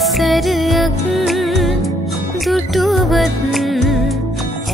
සැරයක් දුටුවත්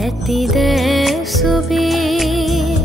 ඇතිදෑ සුබේ?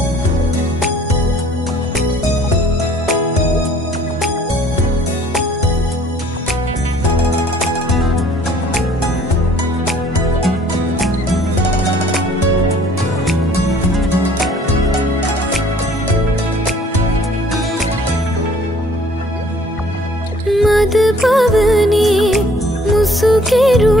මද පවනේ මුසුකෙරුවේ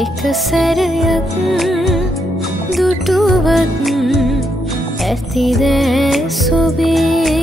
එක සැරයක් දුටුවත් ඇතිදෑ සුබේ?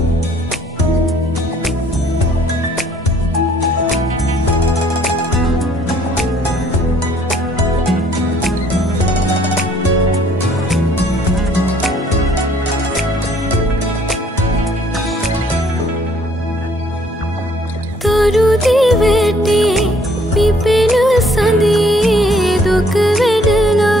තොරුදිවැටේ පිපෙන සඳේ දුක වැඩලා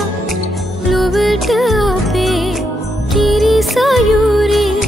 ලොවට අපේ කිරිසයුරේ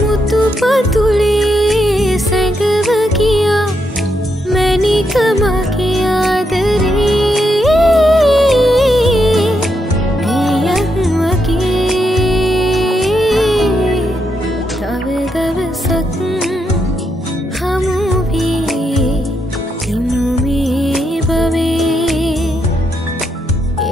මුතු පතුලේ සැඟව කියා මැනිකම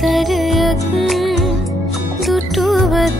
එක සැරයක් දුටුවත්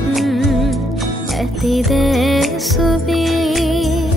ඇතිදෑ සුබේ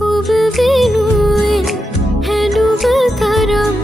ඔබ වෙනුවෙන් හැඩුව තරම්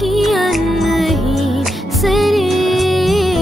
කියන්නහි සැරේ.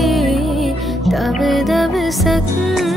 තව දවසක්